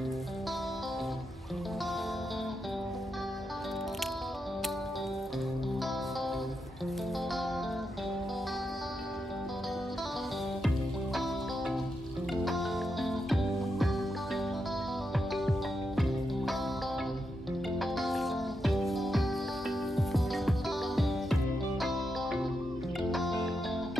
Música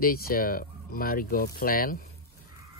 this uh, marigold plant.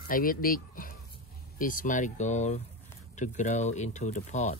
I will dig this marigold to grow into the pot.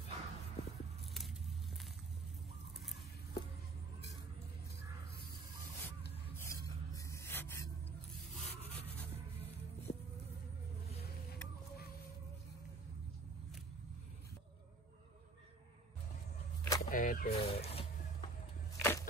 Add the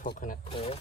coconut oil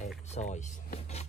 I add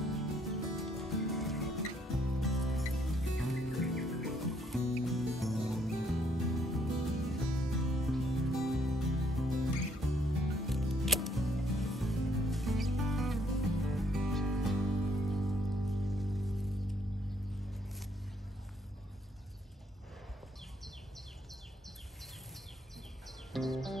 Música